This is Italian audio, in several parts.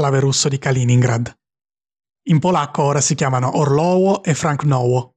dell'enclave russo di Kaliningrad. In polacco ora si chiamano Orlowo e Franknowo.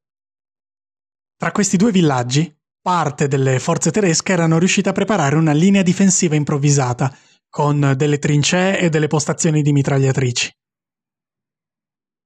Tra questi due villaggi, parte delle forze tedesche erano riuscite a preparare una linea difensiva improvvisata, con delle trincee e delle postazioni di mitragliatrici.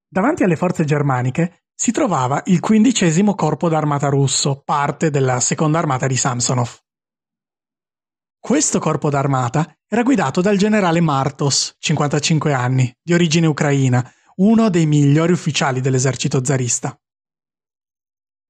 Davanti alle forze germaniche si trovava il quindicesimo corpo d'armata russo, parte della seconda armata di Samsonov. Questo corpo d'armata era guidato dal generale Martos, 55 anni, di origine ucraina, uno dei migliori ufficiali dell'esercito zarista.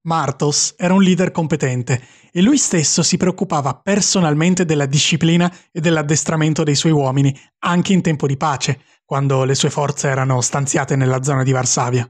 Martos era un leader competente e lui stesso si preoccupava personalmente della disciplina e dell'addestramento dei suoi uomini, anche in tempo di pace, quando le sue forze erano stanziate nella zona di Varsavia.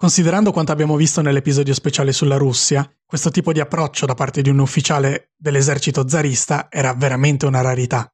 Considerando quanto abbiamo visto nell'episodio speciale sulla Russia, questo tipo di approccio da parte di un ufficiale dell'esercito zarista era veramente una rarità.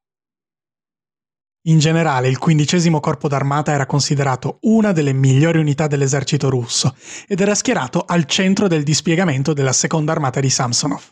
In generale, il quindicesimo corpo d'armata era considerato una delle migliori unità dell'esercito russo ed era schierato al centro del dispiegamento della seconda armata di Samsonov.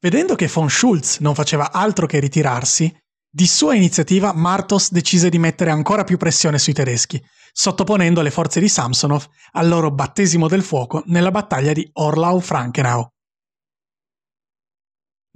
Vedendo che von Schulz non faceva altro che ritirarsi, di sua iniziativa Martos decise di mettere ancora più pressione sui tedeschi, sottoponendo le forze di Samsonov al loro battesimo del fuoco nella battaglia di Orlau-Frankenau.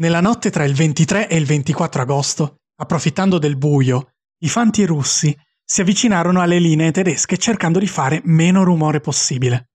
Nella notte tra il 23 e il 24 agosto, Approfittando del buio, i fanti russi si avvicinarono alle linee tedesche cercando di fare meno rumore possibile.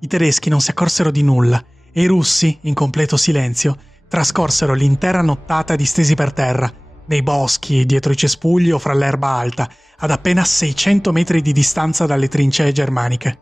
I tedeschi non si accorsero di nulla e i russi, in completo silenzio, trascorsero l'intera nottata distesi per terra, nei boschi, dietro i cespugli o fra l'erba alta, ad appena 600 metri di distanza dalle trincee germaniche.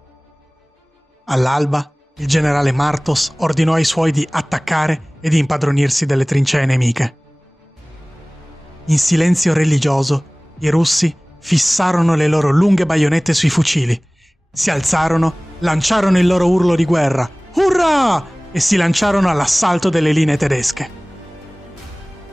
All'alba, il generale Martos ordinò ai suoi di attaccare e di impadronirsi delle trincee nemiche. In silenzio religioso, i russi fissarono le loro lunghe baionette sui fucili, si alzarono, lanciarono il loro urlo di guerra, Urrà! e si lanciarono all'assalto delle linee tedesche.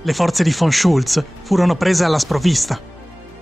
Le forze di von Schulz furono prese alla sprovvista.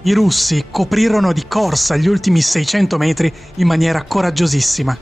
I russi coprirono di corsa gli ultimi 600 metri in maniera coraggiosissima.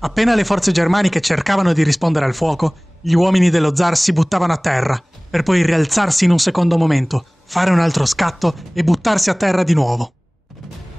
Appena le forze germaniche cercavano di rispondere al fuoco, gli uomini dello zar si buttavano a terra, per poi rialzarsi in un secondo momento, fare un altro scatto e buttarsi a terra di nuovo.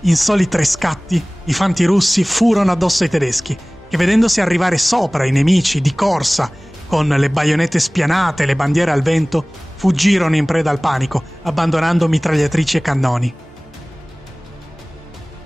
In soli tre scatti, i fanti russi furono addosso ai tedeschi, che vedendosi arrivare sopra i nemici di corsa, con le baionette spianate e le bandiere al vento, fuggirono in preda al panico, abbandonando mitragliatrici e cannoni.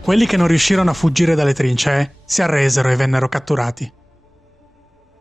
Quelli che non riuscirono a fuggire dalle trincee si arresero e vennero catturati.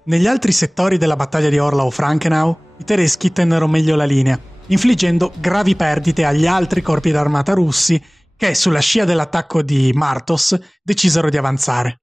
Negli altri settori della battaglia di Orlau-Frankenau, i tedeschi tennero meglio la linea, infliggendo gravi perdite agli altri corpi d'armata russi che, sulla scia dell'attacco di Martos, decisero di avanzare.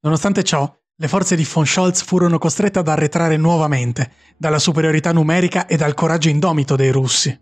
Nonostante ciò, le forze di von Scholz furono costrette ad arretrare nuovamente, dalla superiorità numerica e dal coraggio indomito dei russi.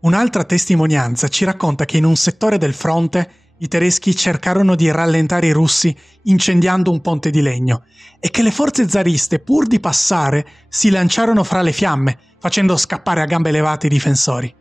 Un'altra testimonianza ci racconta che in un settore del fronte i tedeschi cercarono di rallentare i russi incendiando un ponte di legno e che le forze zariste, pur di passare, si lanciarono fra le fiamme, facendo scappare a gambe levate i difensori.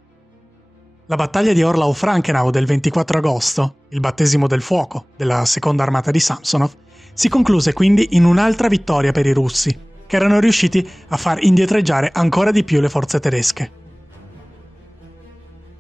La battaglia di Orlau-Frankenau del 24 agosto, il battesimo del fuoco della seconda armata di Samsonov, si concluse quindi in un'altra vittoria per i russi, che erano riusciti a far indietreggiare ancora di più le forze tedesche.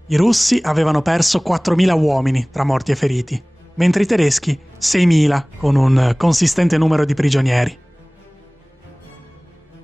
I russi avevano perso 4.000 uomini tra morti e feriti, mentre i tedeschi 6.000 con un consistente numero di prigionieri.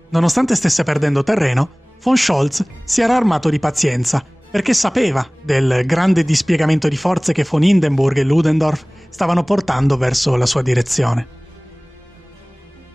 Nonostante stesse perdendo terreno, von Scholz si era armato di pazienza perché sapeva del grande dispiegamento di forze che von Hindenburg e Ludendorff stavano portando verso la sua direzione.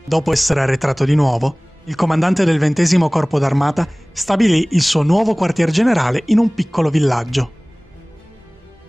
Dopo essere arretrato di nuovo, il comandante del XX Corpo d'Armata stabilì il suo nuovo quartier generale in un piccolo villaggio.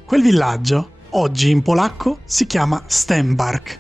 Quel villaggio, oggi in polacco, si chiama Stenbark,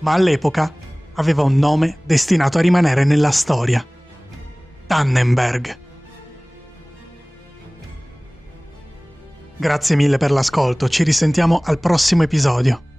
ma all'epoca aveva un nome destinato a rimanere nella storia. Tannenberg. Grazie mille per l'ascolto, ci risentiamo al prossimo episodio.